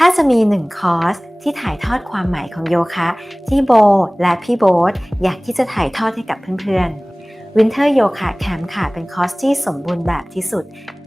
ถ้าจะมีหนึ่งคอร์สที่ถ่ายทอดความหมายของโยคะ ที่โบและพี่โบ๊ทอยากที่จะถ่ายทอดให้กับเพื่อนๆ Winter Yoga Camp ค่ะเป็นคอร์สที่สมบูรณ์แบบที่สุด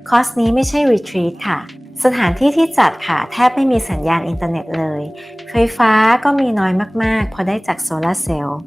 คอร์สนี้ไม่ใช่รีทรีตค่ะ สถานที่ที่จัดค่ะ แทบไม่มีสัญญาณอินเทอร์เน็ตเลย ไฟฟ้าก็มีน้อยมากๆ พอได้จากโซลาเซลล์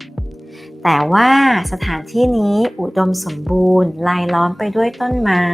แต่ว่าสถานที่นี้อุดมสมบูรณ์ลายล้อมไปด้วยต้นไม้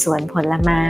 สวนผลไม้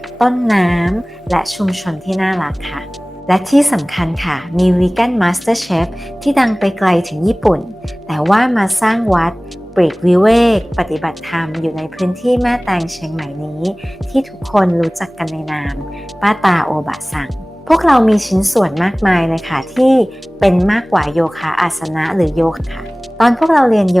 ต้นน้ำ และชุมชนที่น่ารักค่ะ และที่สำคัญค่ะ มี Vegan Master Chef ที่ดังไปไกลถึงญี่ปุ่น แต่ว่ามาสร้างวัดปรีกวิเวก ปฏิบัติธรรมอยู่ในพื้นที่แม่แตงเชียงใหม่นี้ ที่ทุกคนรู้จักกันในนามป้าตาโอบะสัง พวกเรามีชิ้นส่วนมากมายเลยค่ะที่เป็นมากกว่าโยคะอาสนะหรือโยคะค่ะตอนพวกเราเรียนโย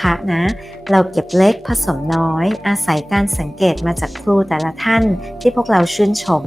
คะนะ เราเก็บเล็กผสมน้อย อาศัยการสังเกตมาจากครูแต่ละท่านที่พวกเราชื่นชม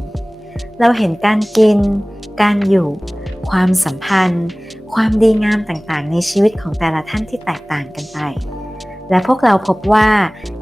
เราเห็นการกิน การอยู่ ความสัมพันธ์ ความดีงามต่างๆ ในชีวิตของแต่ละท่านที่แตกต่างกันไป และพวกเราพบว่า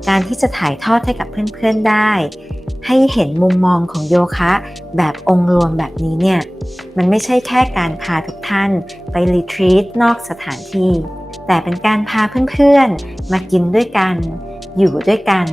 การที่จะถ่ายทอดให้กับเพื่อนๆได้ ให้เห็นมุมมองของโยคะแบบองค์รวมแบบนี้เนี่ย มันไม่ใช่แค่การพาทุกท่านไปรีทรีตนอกสถานที่ แต่เป็นการพาเพื่อนๆ มากินด้วยกัน อยู่ด้วยกัน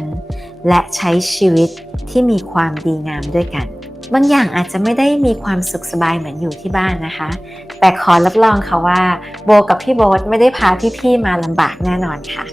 และใช้ชีวิตที่มีความดีงามด้วยกัน บางอย่างอาจจะไม่ได้มีความสุขสบายเหมือนอยู่ที่บ้านนะคะ แต่ขอรับรองค่ะว่า โบกับพี่โบ๊ทไม่ได้พาพี่ๆมาลำบากแน่นอนค่ะ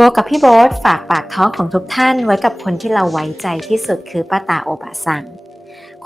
โบกับพี่โบ๊ทฝากปากท้องของทุกท่านไว้กับคนที่เราไว้ใจที่สุดคือป้าตาโอบะซัง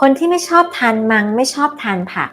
คนที่ไม่ชอบทานมังไม่ชอบทานผัก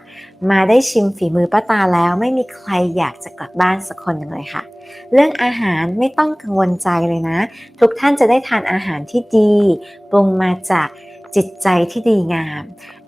มาได้ชิมฝีมือป้าตาแล้วไม่มีใครอยากจะกลับบ้านสักคนหนึ่งเลยค่ะ เรื่องอาหารไม่ต้องกังวลใจเลยนะ ทุกท่านจะได้ทานอาหารที่ดีปรุงมาจากจิตใจที่ดีงาม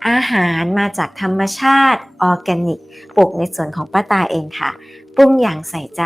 อาหารมาจากธรรมชาติออร์แกนิก ปลูกในสวนของป้าตาเองค่ะ ปรุงอย่างใส่ใจ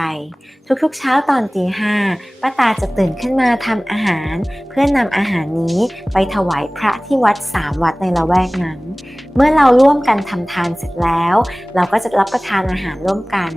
ทุกๆ เช้าตอนตีห้าป้าตาจะตื่นขึ้นมาทำอาหาร เพื่อนนำอาหารนี้ไปถวายพระที่วัดสามวัดในละแวกนั้น เมื่อเราร่วมกันทำทานเสร็จแล้ว เราก็จะรับประทานอาหารร่วมกัน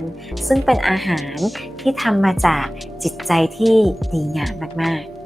ซึ่งเป็นอาหารที่ทำมาจากจิตใจที่ดีงามมากๆ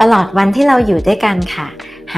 ตลอดวันที่เราอยู่ด้วยกันค่ะ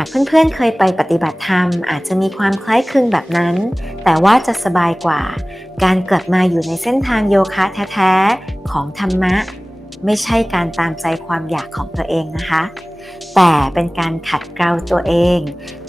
ากเพื่อนๆเคยไปปฏิบัติธรรม อาจจะมีความคล้ายคลึงแบบนั้น แต่ว่าจะสบายกว่า การกลับมาอยู่ในเส้นทางโยคะแท้ๆของธรรมะ ไม่ใช่การตามใจความอยากของตัวเองนะคะ แต่เป็นการขัดเกลาตัวเอง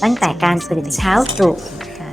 ตั้งแต่การตื่นเช้าตรู่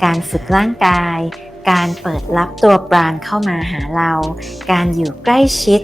การฝึกร่างกาย การเปิดรับตัวปราณเข้ามาหาเรา การอยู่ใกล้ชิด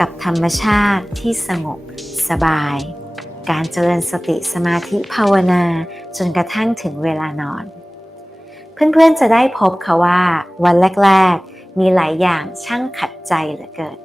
กับธรรมชาติที่สงบสบาย การเจริญสติสมาธิภาวนาจนกระทั่งถึงเวลานอน เพื่อนๆจะได้พบค่ะว่า วันแรก ๆ มีหลายอย่างช่างขัดใจเหลือเกิน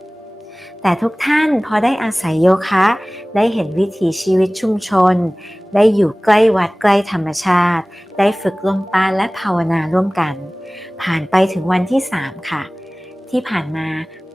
แต่ทุกท่านพอได้อาศัยโยคะ ได้เห็นวิถีชีวิตชุมชน ได้อยู่ใกล้วัดใกล้ธรรมชาติ ได้ฝึกลมปราณและภาวนาร่วมกัน ผ่านไปถึงวันที่ 3 ค่ะ ที่ผ่านมา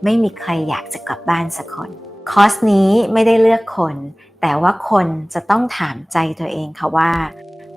ไม่มีใครอยากจะกลับบ้านสักคน คอร์สนี้ไม่ได้เลือกคน แต่ว่าคนจะต้องถามใจตัวเองค่ะว่า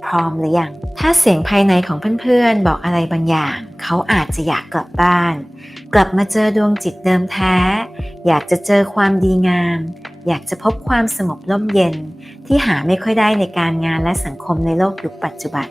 พร้อมหรือยัง ถ้าเสียงภายในของเพื่อนๆ บอกอะไรบางอย่าง เขาอาจจะอยากกลับบ้าน กลับมาเจอดวงจิตเดิมแท้ อยากจะเจอความดีงาม อยากจะพบความสงบร่มเย็น ที่หาไม่ค่อยได้ในการงานและสังคมในโลกยุคปัจจุบัน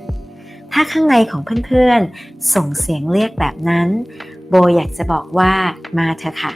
ถ้าข้างในของเพื่อนๆ ส่งเสียงเรียกแบบนั้น โบอยากจะบอกว่ามาเถอะค่ะ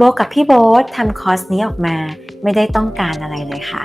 โบกับพี่โบ๊ททำคอร์สนี้ออกมาไม่ได้ต้องการอะไรเลยค่ะ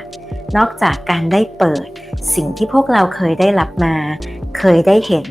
นอกจากการได้เปิดสิ่งที่พวกเราเคยได้รับมา เคยได้เห็น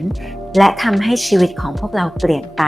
และทำให้ชีวิตของพวกเราเปลี่ยนไป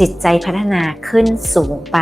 จิตใจพัฒนาขึ้นสูงไป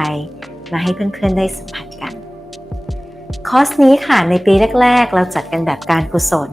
มาให้เพื่อนๆได้สัมผัส คอร์สนี้ค่ะในปีแรก ๆ เราจัดกันแบบการกุศล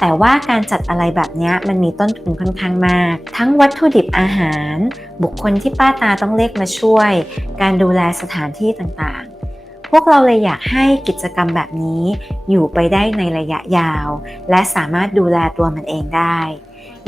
แต่ว่าการจัดอะไรแบบนี้มันมีต้นทุนค่อนข้างมาก ทั้งวัตถุดิบอาหาร บุคคลที่ป้าตาต้องเรียกมาช่วย การดูแลสถานที่ต่างๆ พวกเราเลยอยากให้กิจกรรมแบบนี้อยู่ไปได้ในระยะยาว และสามารถดูแลตัวมันเองได้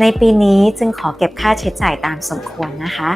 ในปีนี้จึงขอเก็บค่าใช้จ่ายตามสมควรนะคะ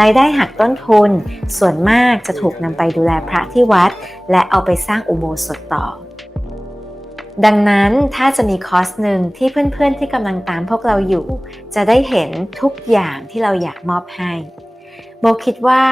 รายได้หักต้นทุน ส่วนมากจะถูกนำไปดูแลพระที่วัด และเอาไปสร้างอุโบสถต่อดังนั้นถ้าจะมีคอร์สหนึ่งที่เพื่อนๆที่กำลังตามพวกเราอยู่ จะได้เห็นทุกอย่างที่เราอยากมอบให้ โบคิดว่า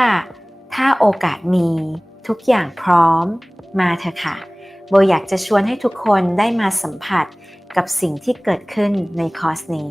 ถ้าโอกาสมี ทุกอย่างพร้อมมาเถอะค่ะ โบอยากจะชวนให้ทุกคนได้มาสัมผัสกับสิ่งที่เกิดขึ้นในคอร์สนี้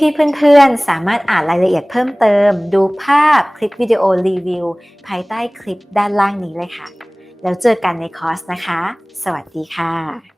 พี่ๆเพื่อนๆ สามารถอ่านรายละเอียดเพิ่มเติม ดูภาพคลิปวิดีโอรีวิว ภายใต้คลิปด้านล่างนี้เลยค่ะ แล้วเจอกันในคอร์สนะคะ สวัสดีค่ะ